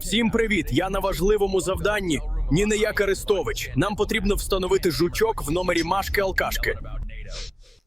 Всім привіт! Я на важливому завданні. Ні не як Арестович. Нам потрібно встановити жучок в номері Машки Алкашки.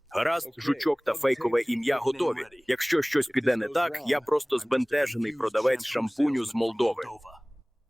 Гаразд, жучок та фейкове ім'я готові. Якщо щось піде не так, я просто збентежений продавець шампуню з Молдови.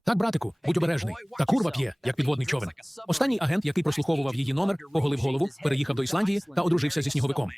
Так, братику, будь обережний. Та курва п'є, як підводний човен. Останній агент, який прослуховував її номер, оголив голову, переїхав до Ісландії та одружився зі сніговиком.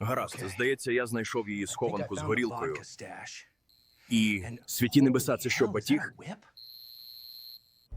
Гаразд, здається, я знайшов її схованку з горілкою. І святі небеса, це що, батіг?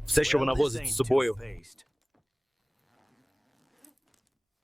Все, що вона возить з собою,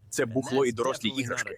це бухло і дорослі іграшки.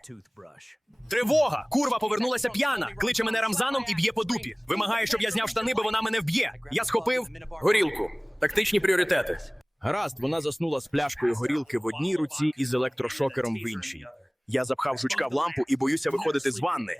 Тривога! Курва повернулася п'яна. Кличе мене Рамзаном і б'є по дупі. Вимагає, щоб я зняв штани, бо вона мене вб'є. Я схопив горілку. Тактичні пріоритети. Гаразд, вона заснула з пляшкою горілки в одній руці і з електрошокером в іншій. Я запхав жучка в лампу і боюся виходити з ванни.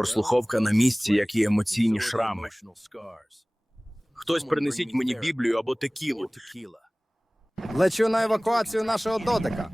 Прослуховка на місці, як і емоційні шрами. Хтось принесіть мені біблію або текілу. Лечу на евакуацію нашого дотика.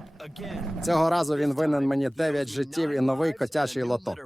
Цього разу він винен мені 9 життів і новий котячий лоток.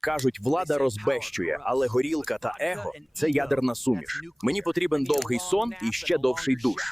Кажуть, влада розбещує, але горілка та его це ядерна суміш. Мені потрібен довгий сон і ще довший душ.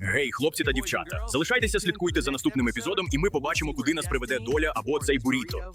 Гей, хлопці та дівчата, залишайтеся, слідкуйте за наступним епізодом, і ми побачимо, куди нас приведе доля або цей буріто.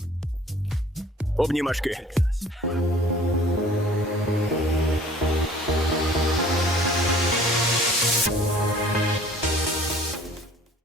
Обнімашки.